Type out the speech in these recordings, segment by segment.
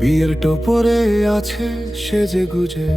বিয়ের টোপরে আছে সেজে গুজে।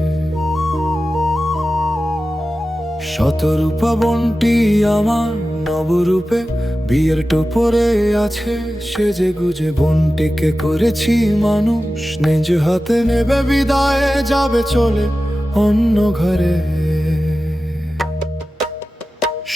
শতরূপা বন্টি আমার নবরূপে বিয়ের টোপরে আছে সেজে গুজে। বন্টিকে করেছি মানুষ, নিজ হাতে নেবে বিদায়, যাবে চলে অন্য ঘরে।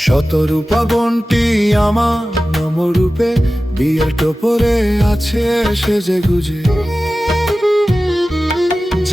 শতরূপা বন্টি আমার নমরূপে বিয়ের টোপরে আছে সেজে গুজে।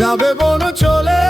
যাবে বন চলে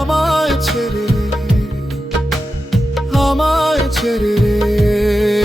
আমায় ছেড়ে। আমায় ছেড়ে রে,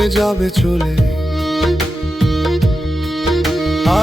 যাবে চলে।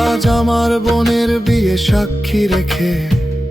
আজ আমার বোনের বিয়ে সাক্ষী রেখে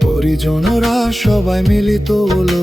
পরিজনরা সবাই মিলিত হলো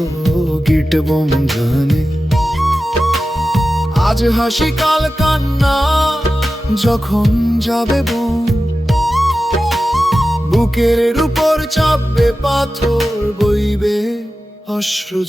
গিট বন্ধনে। আজ হাসি কাল কান্না যখন যাবে বোন বুকের উপর চাপবে পাথর বইবে অশ্রু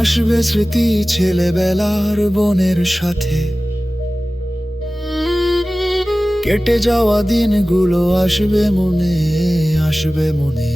আসবে স্মৃতি ছেলেবেলার বোনের সাথে। কেটে যাওয়া দিনগুলো আসবে মনে আসবে মনে।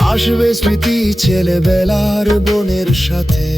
আসবে স্মৃতি ছেলেবেলার বোনের সাথে।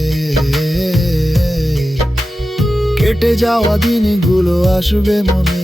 কেটে যাওয়া দিনগুলো আসবে মনে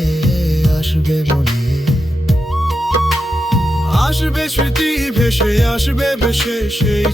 আসবে মনে। আসবে স্মৃতি, ভেসে আসবে সেই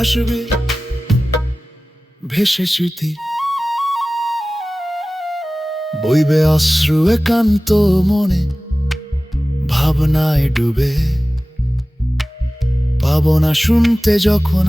আসবে ভেসে স্মৃতি। বইবে অশ্রু একান্ত মনে, ভাবনায় ডুবে। পাবো না শুনতে যখন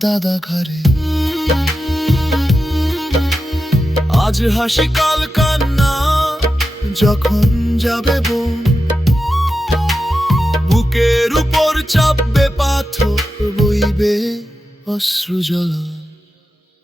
দাদা ঘরে। আজ হাসি কাল কান্না যখন যাবে বোন বুকের উপর চাপবে পাথর, বইবে অশ্রু জল।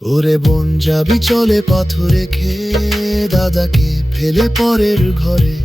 ওরে বোন, যাবি চলে পাথরে রেখে দাদাকে ফেলে পরের ঘরে।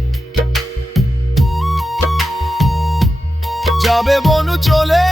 যাবে বন চলে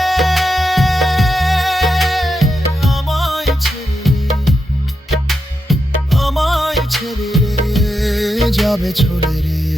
যাবে ছড়ে রে।